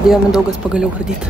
Pradėjo Mindaugas pagaliau ardyti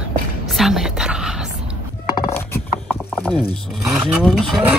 senąją terasą. Ne visos gražiai va visai.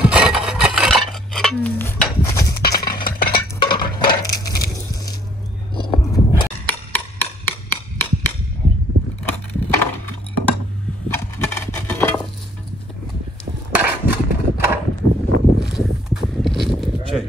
Čia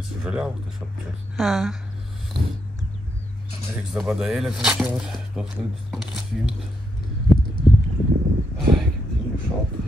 esu žaliavo tiesiog čia. A. Reiks dabar da elektros čia vat, tuos laidus susijungti. Ai, kaip tyliai šalta.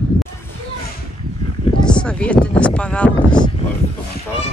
Sovietinis paveldas. Norit komentarų?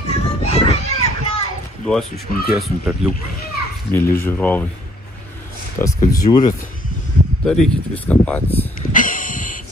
Duosiu išminties jums per liuką, mėly žiūrovai. Tas, kad žiūrit, darykit viską patys.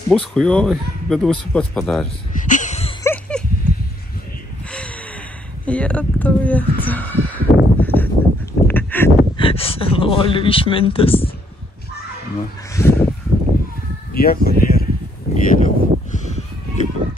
Bus hujovai, bet būsiu pats padaręs. Jėtų, jėtų. Senolių išmintis. Nu. Nieko nėra. Gėliau.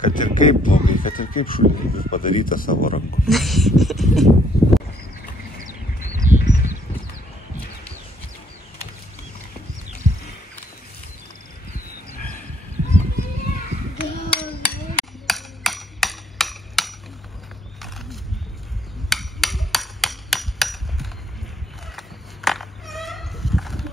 Kad ir kaip blogai, kad ir kaip šulybė padaryta savo ranku.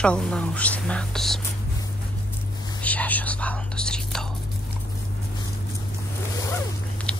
Šalna užsimetus. Šešios valandos ryto.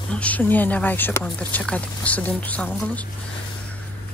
Nu, šunie nevaikščiok man per čia, ką tik pasodintus augalus.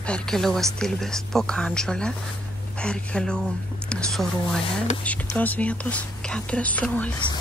Perkeliau astilbės po kandžolę. Perkeliau soruolę iš kitos vietos. Keturias soruolės.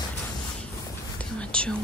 Tai mačiau,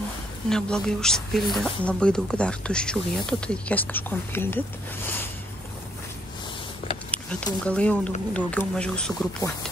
neblogai užsipildė, labai daug dar tuščių vietų, tai reikės kažkom pildyti. Bet augalai jau daug, daugiau mažiau sugrupuoti.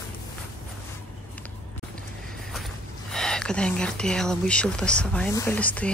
Kadangi artėja labai šiltas savaitgalis, tai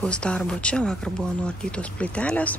bus darbo čia. Vakar buvo nuardytos plytelės.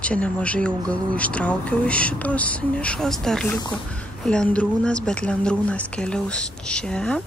Čia nemažai augalų ištraukiau iš šitos nišos. Dar liko lendrūnas, bet lendrūnas keliaus čia,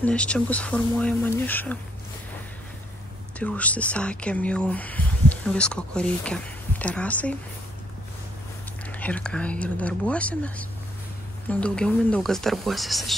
nes čia bus formuojama niša. Tai užsisakėm jau visko, ko reikia terasai. Ir ką, ir darbuosimės. Nu, daugiau Mindaugas darbuosis, aš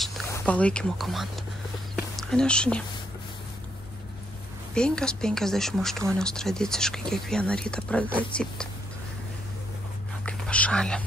palaikymo komandą. A ne šunė. 5.58 tradiciškai kiekvieną rytą pradeda cypti. Na, kaip pašalė.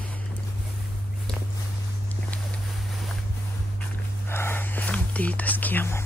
Deitas kiemo.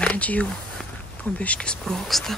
Medžiai jau pabiškis sproksta.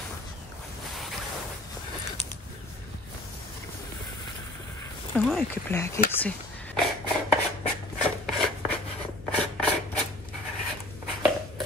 Oi, kaip lekia jisai.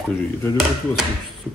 Pažiūrėjau, yra ribotuos, kaip su.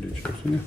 Greičiausiai ne.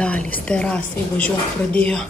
Dalys terasai važiuoti pradėjo.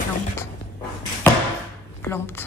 Pliomt. Pliomt.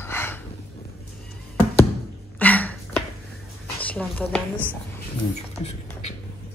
Šlenta dalis. Nu, čia pasakyk.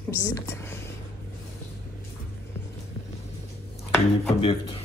Bzit. Kad nepabėgtų.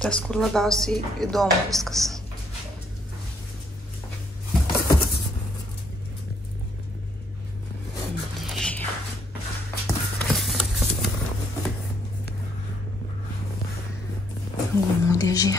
Tas, kur labiausiai įdomu viskas. Gumų dėžė.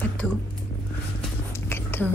Kitų. Kitų.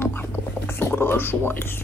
O, koks gražuolis.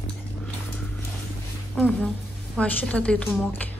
Mhm. O šitą tai tu moki.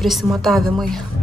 Prisimatavimai.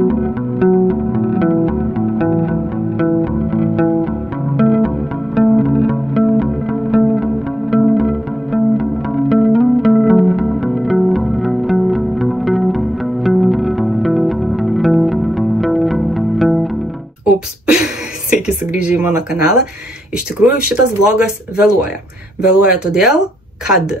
Mano kanalą. Iš tikrųjų, šitas vlogas vėluoja. Vėluoja todėl, kad.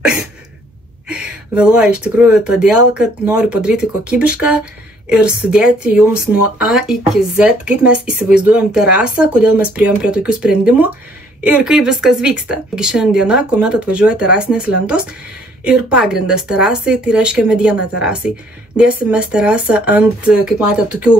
vėluoja iš tikrųjų todėl, kad noriu padaryti kokybišką ir sudėti jums nuo A iki Z, kaip mes įsivaizduojam terasą, kodėl mes priejom prie tokių sprendimų ir kaip viskas vyksta. Taigi šiandiena, kuomet atvažiuoja terasinės lentos, ir pagrindas terasai, tai reiškia mediena terasai. Dėsim mes terasą ant, kaip matėte, tokių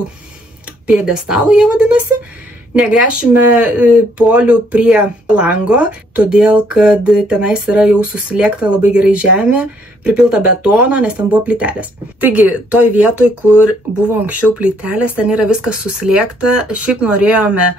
piedestalų jie vadinasi. Negrešime e, polių prie lango, todėl kad tenais yra jau susiliekta labai gerai žemė, pripilta betono, nes ten buvo plytelės. Taigi, toj vietoj, kur buvo anksčiau plytelės, ten yra viskas susiliekta. Šiaip norėjome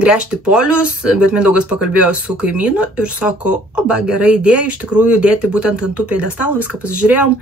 gręžti polius, bet Mindaugas pakalbėjo su kaimynu ir sako, o ba, gera idėja iš tikrųjų dėti būtent ant tų piedestalų, viską pasižiūrėjom,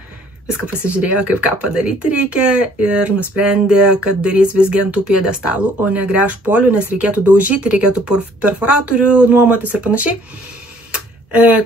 viską pasižiūrėjo, kaip ką padaryti reikia ir nusprendė, kad darys visgi ant tų piedestalų, o ne gręž polių, nes reikėtų daužyti, reikėtų perforatorių nuomotis ir panašiai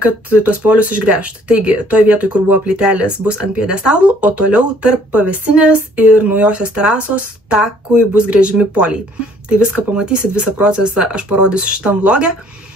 kad tuos polius išgręžtų. Taigi, toje vietoje, kur buvo plytelės, bus ant piedestalų, o toliau tarp pavesinės ir naujosios terasos takui bus grėžimi poliai. Tai viską pamatysit, visą procesą aš parodysiu šitam vlogė. E,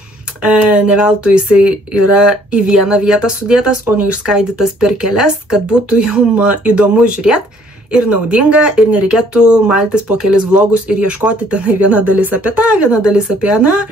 neveltui jisai yra į vieną vietą sudėtas, o ne išskaidytas per kelias, kad būtų jum įdomu žiūrėti ir naudinga ir nereikėtų maltis po kelis vlogus ir ieškoti tenai viena dalis apie tą, viena dalis apie aną.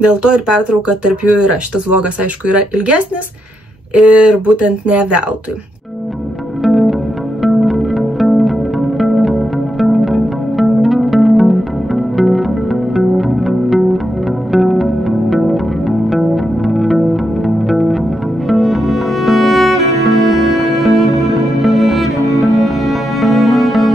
Dėl to ir pertrauka tarp jų yra. Šitas vlogas, aišku, yra ilgesnis ir būtent ne veltui.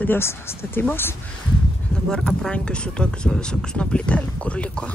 Prasidės statybos. Dabar aprankiusiu tokius visokius nuo plytelių, kur liko,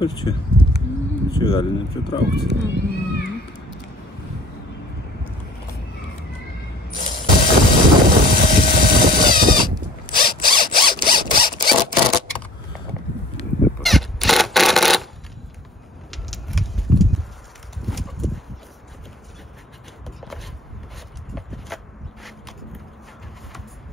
виборче, чи Галіни, чи травці.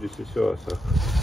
Здесь все, а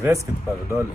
Vezi cât pe dole.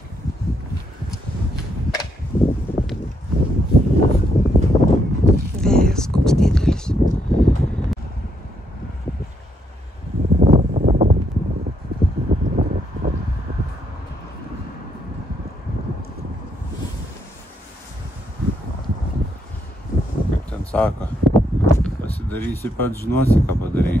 Pasidarysi pats, žinosi, ką padarai.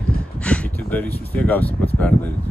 Kiti darys vis tiek gausi pats perdaryti.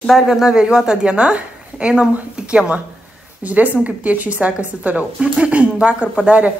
Dar viena vėjuota diena. Einam į kiemą. Žiūrėsim, kaip tėčiai sekasi toliau. Vakar padarė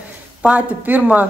patį pirmą,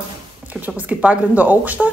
kaip čia pasakyti, pagrindo aukštą.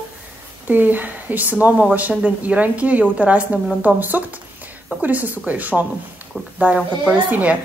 Tai išsinuomavo šiandien įrankį jau terasiniam lentom sukt, nu, kuris įsuka iš šonų, kur darėm, kad pavėsinėje.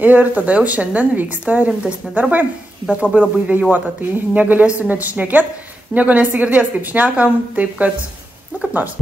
Ir tada jau šiandien vyksta rimtesni darbai, bet labai labai vėjuota, tai negalėsiu net šnekėti, nieko nesigirdės, kaip šnekam, taip kad, nu kaip nors.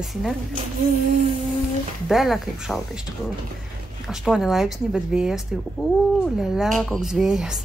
Pavėsinę. Belė kaip šalta iš tikrųjų. 8 laipsniai, bet vėjas tai, u, lele, koks vėjas.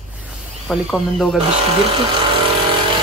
Paliko Mindaugą biškai dirbti.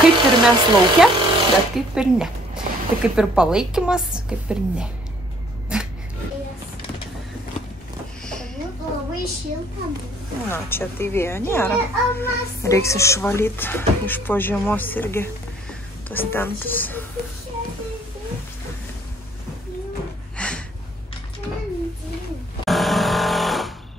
Kaip ir mes laukia, bet kaip ir ne. Tai kaip ir palaikymas, kaip ir ne. Labai šilta. Na, čia tai vėjo nėra. Reiks išvalyti iš po žiemos irgi tos tentus.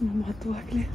Matuoklė.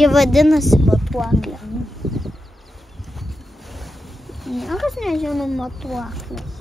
Jie vadinasi matuoklė. Niekas nežino matuoklės.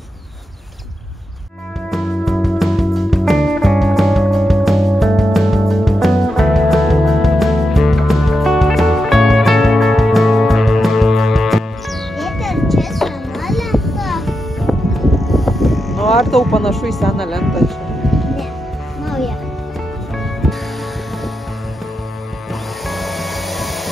Nu, ar tau panašu į seną lentą čia?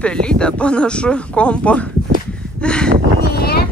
Pelytė panašu kompo. Ne.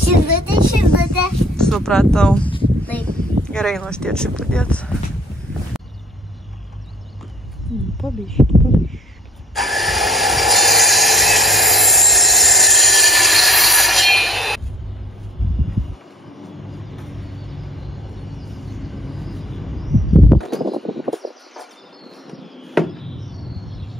Širdutė, širdutė. Supratau. Taip. Gerai, nuo tėčiui padėt.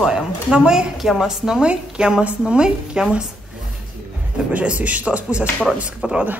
Kursuojam. Namai, kiemas, namai, kiemas, namai, kiemas. Tai pažiūrėsiu iš šitos pusės, parodysiu, kaip atrodo.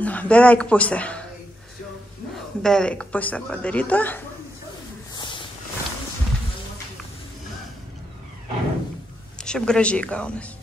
Nu, beveik pusė. Beveik pusė padaryta. Šiaip gražiai gaunasi.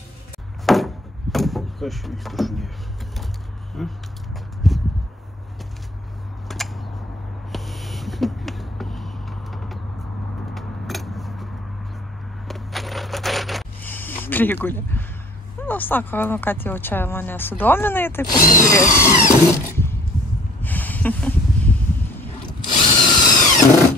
Kas čia vyksta šunie? Prigulė. Nu, sako, nu, kad jau čia mane sudominai, tai pasižiūrėsiu.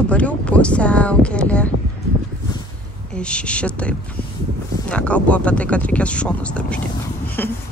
Dabar jau pusiaukelė. Iš šitaip. Nekalbu apie tai, kad reikės šonus dar uždėti.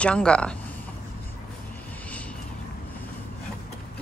Junga.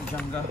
Junga.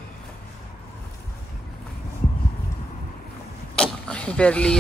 Verli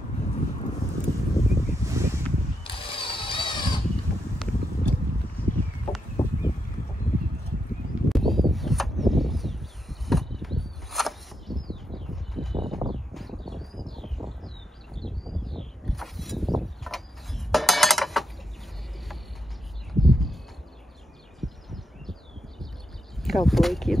Gal palaikyt.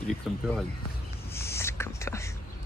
Trikampiolį. Trikampio.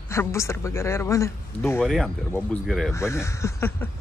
Ar bus arba gerai, arba ne. Du variantai, arba bus gerai, arba ne.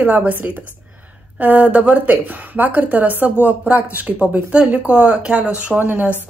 Tai labas rytas. E, dabar taip, vakar terasa buvo praktiškai pabaigta, liko kelios šoninės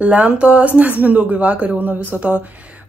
lentos, nes Mindaugui vakar jau nuo viso to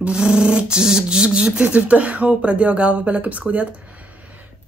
tai taip toliau pradėjo galvą belė kaip skaudėti.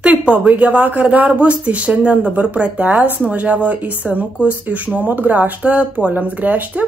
Taip, pabaigė vakar darbus, tai šiandien dabar prates, nuvažiavo į senukus išnuomot graštą, poliams gręžti.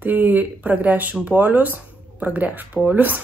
Tai pragręšim polius, pragręš polius.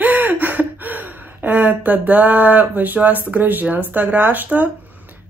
E, tada važiuos gražins tą graštą,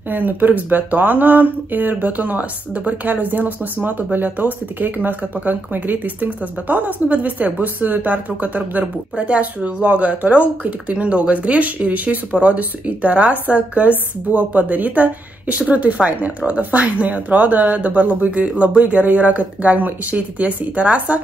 e, nupirks betoną ir betonuos. Dabar kelios dienos nusimato be lietaus, tai tikėkime, kad pakankamai greitai stings tas betonas, nu, bet vis tiek bus pertrauka tarp darbų. Pratęsiu vlogą toliau, kai tik tai Mindaugas grįž ir išeisiu parodysiu į terasą, kas buvo padaryta. Iš tikrųjų tai fainai atrodo, fainai atrodo, dabar labai, labai gerai yra, kad galima išeiti tiesiai į terasą.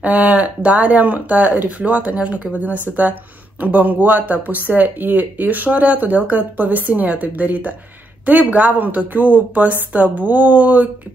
E, darėm tą rifliuotą, nežinau kaip vadinasi, tą banguotą pusę į išorę, todėl kad pavesinėje taip daryta. Taip gavom tokių pastabų,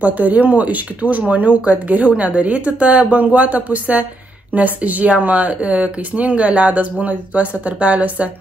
patarimų iš kitų žmonių, kad geriau nedaryti tą banguotą pusę, nes žiemą, e, kai sninga, ledas būna tuose tarpeliuose,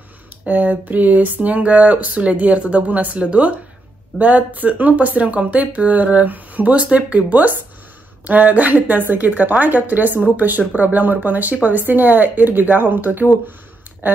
e, prisninga suledė ir tada būna slidu. Bet, nu, pasirinkom taip ir bus taip, kaip bus. E, Galit nesakyti, kad, oi, kiek turėsim rūpešių ir problemų ir panašiai. Pavyzdinėje irgi gavom tokių e,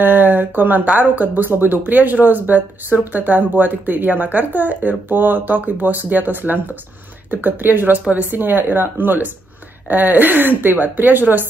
komentarų, kad bus labai daug priežiūros, bet sirpta ten buvo tik tai vieną kartą ir po to, kai buvo sudėtos lentos. Taip kad priežiūros pavyzdinėje yra nulis. E, tai va, priežiūros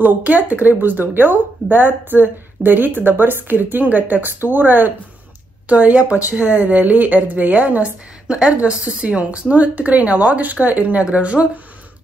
laukia tikrai bus daugiau, bet daryti dabar skirtingą tekstūrą toje pačioje realiai erdvėje, nes nu, erdvės susijungs. Nu, tikrai nelogiška ir negražu.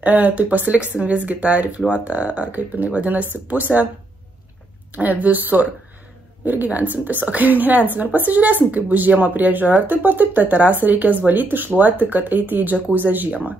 E, tai pasiliksim visgi tą rifliuotą, ar kaip jinai vadinasi, pusę visur. Ir gyvensim tiesiog, kaip gyvensim. Ir pasižiūrėsim, kaip bus žiemą priežiūra. Ar taip pat taip tą terasą reikės valyti, šluoti, kad eiti į džekuzę žiemą.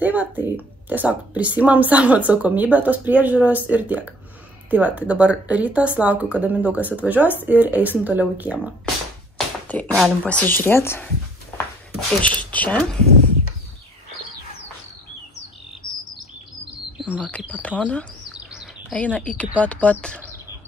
Tai va, tai tiesiog prisimam savo atsakomybę tos priežiūros ir tiek. Tai va, tai dabar rytas, laukiu, kada Mindaugas atvažiuos ir eisim toliau į kiemą. Tai galim pasižiūrėti iš čia. Va kaip atrodo. Eina iki pat pat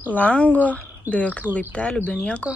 lango, be jokių laiptelių, be nieko.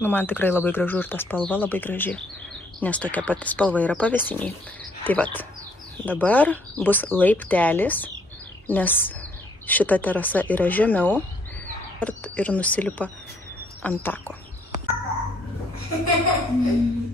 Nu, man tikrai labai gražu ir ta spalva labai graži, nes tokia pati spalva yra pavėsiniai. Tai vat, dabar bus laiptelis, nes šita terasa yra žemiau ir nusilipa ant tako. Mm.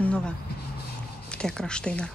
Nu va, tie kraštai dar.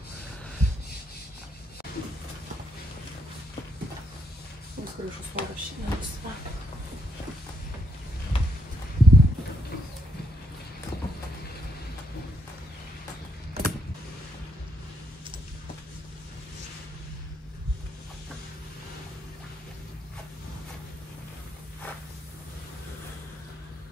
Uz grįžus porą šiandien visą.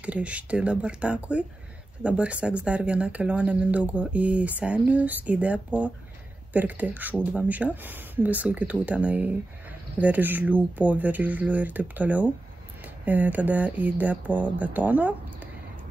Išgręžti dabar takui. Dabar seks dar viena kelionė Mindaugo į senius, į depo, pirkti šūdvamžio, visų kitų tenai veržlių, po veržlių ir taip toliau. E, tada į depo betono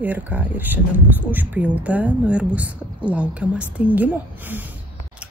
ir ką, ir šiandien bus užpilta, nu ir bus laukiama stingimo.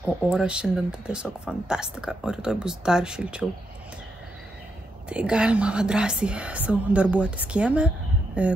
O oras šiandien tai tiesiog fantastika, o rytoj bus dar šilčiau. Tai galima va drąsiai savo darbuotis kieme,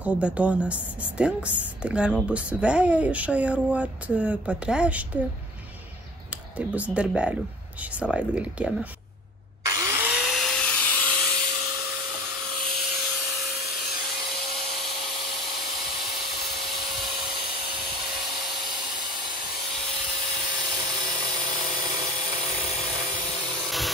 kol betonas stings, tai galima bus vėją išajaruot, e, patrešti. Tai bus darbelių šį savaitgalį kieme.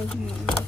嗯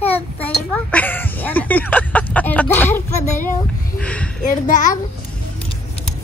taip. Ir, ir dar padariau. Ir dar.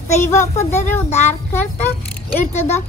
Tai va padariau dar kartą. Ir tada.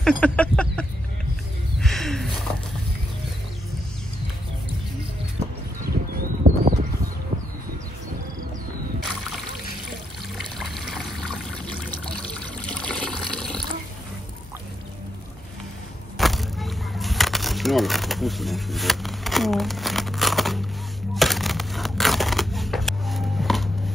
Aštuoniolika,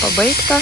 pabaigta.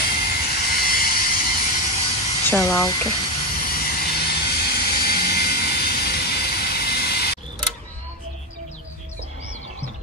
Čia laukia.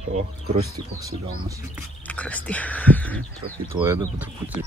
O, krustį koks įdomus. Krustį. Prakaituoja dabar truputį.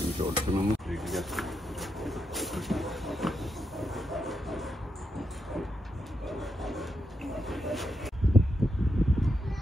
Penkiolika namų nu, nu, reikia gerti.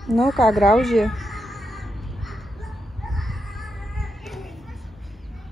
Nu ką, graužį.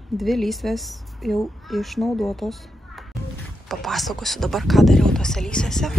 Dvi lysvės jau išnaudotos. Papasakosiu dabar, ką dariau tose lysėse.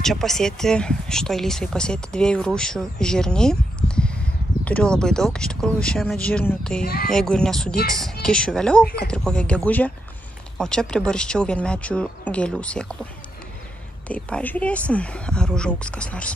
Čia pasėti, šitoj lysvai pasėti dviejų rūšių žirniai. Turiu labai daug iš tikrųjų šiemet žirnių, tai jeigu ir nesudyks, kišiu vėliau, kad ir kokią gegužę. O čia pribarščiau vienmečių gėlių sėklų. Tai pažiūrėsim, ar užauks kas nors.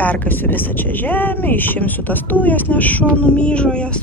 Perkasiu visą čia žemę, išimsiu tas tujas, nes šuo numyžo jas.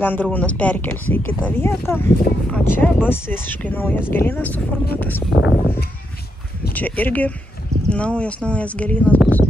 Lendrūnus perkelsiu į kitą vietą, o čia bus visiškai naujas gėlynas suformuotas. Čia irgi naujas, naujas gėlynas bus.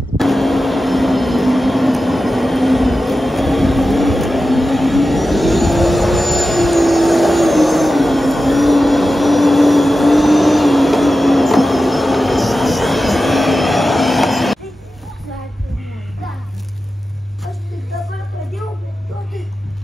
Aš tik dabar pradėjau bėgioti,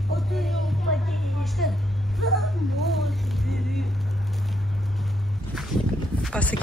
o tu jau padėjai iš ten.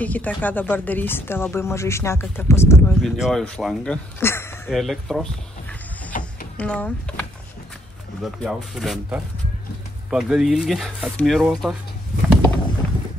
Pasakykite, ką dabar darysite, labai mažai šnekate pastaruoju. Vinioju šlangą elektros, Nu, tada pjausiu lentą pagal ilgį atmiruotą.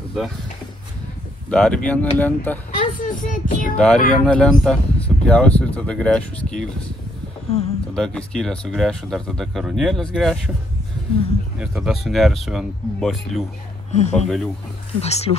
Tada dar vieną lentą, dar vieną lentą supjausiu ir tada gręšiu skylės. Tada, kai skylę sugręšiu, dar tada karūnėlės gręšiu. Ir tada sunersiu ant baslių, pagalių. baslių.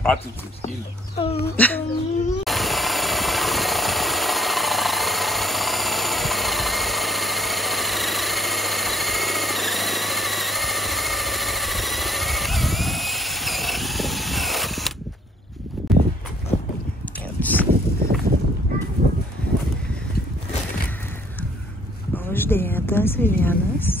bananas.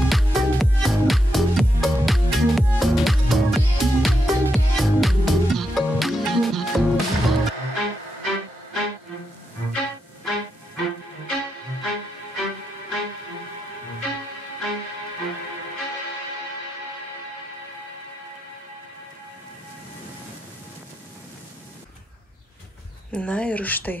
Ir štai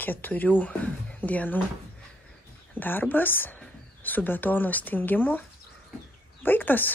keturių dienų darbas su betono stingimu baigtas.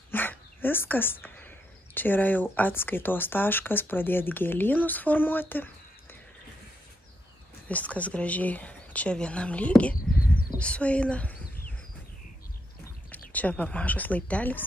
Viskas. Čia yra jau atskaitos taškas pradėti gėlynus formuoti. Viskas gražiai čia vienam lygi sueina. Čia va mažas laiptelis.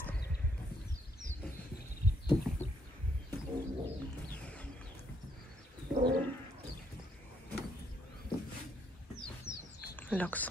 Liuks.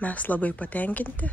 Mes labai patenkinti.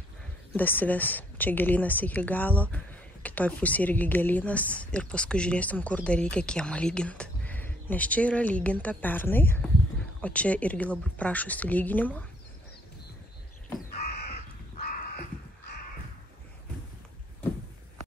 Dasives čia gėlynas iki galo, kitoj pusėje irgi gėlynas ir paskui žiūrėsim, kur dar reikia kiemą lyginti. Nes čia yra lyginta pernai, o čia irgi labai prašosi lyginimo.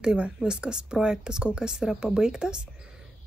Tai va, viskas, projektas kol kas yra pabaigtas.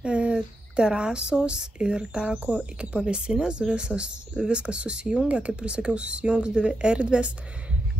E, terasos ir tako iki pavėsinės, visas, viskas susijungia, kaip ir sakiau, susijungs dvi erdvės.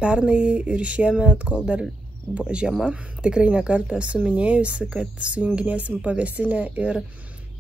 Pernai ir šiemet, kol dar buvo žiema, tikrai nekartą esu minėjusi, kad sujunginėsim pavėsinę ir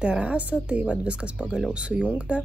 terasą, tai vad viskas pagaliau sujungta.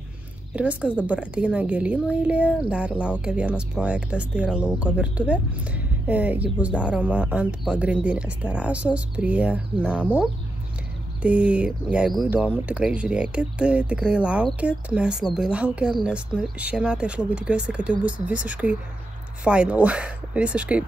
Ir viskas dabar ateina gėlynų eilė, dar laukia vienas projektas, tai yra lauko virtuvė. E, ji bus daroma ant pagrindinės terasos prie namo. Tai jeigu įdomu, tikrai žiūrėkit, tikrai laukit, mes labai laukiam, nes nu, šie metai aš labai tikiuosi, kad jau bus visiškai final, visiškai,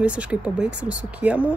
visiškai pabaigsim su kiemu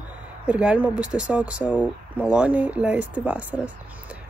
ir galima bus tiesiog savo maloniai leisti vasaras.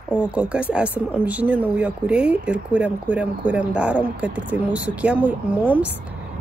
O kol kas esam amžini nauja kuriai ir kuriam, kuriam, kuriam darom, kad tik tai mūsų kiemui mums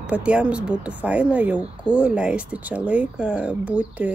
patiems būtų faina, jauku, leisti čia laiką, būti,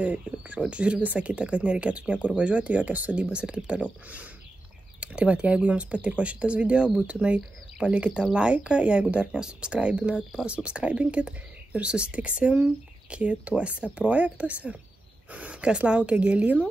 žodžiu, ir visa kita, kad nereikėtų niekur važiuoti, jokios sodybos ir taip toliau. Tai va, jeigu jums patiko šitas video, būtinai palikite laiką, jeigu dar nesubscribinat, pasubscribinkit ir susitiksim kituose projektuose. Kas laukia gėlynų,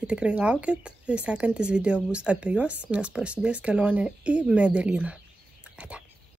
tai tikrai laukit, sekantis video bus apie juos, nes prasidės kelionė į Medelyną. Ate.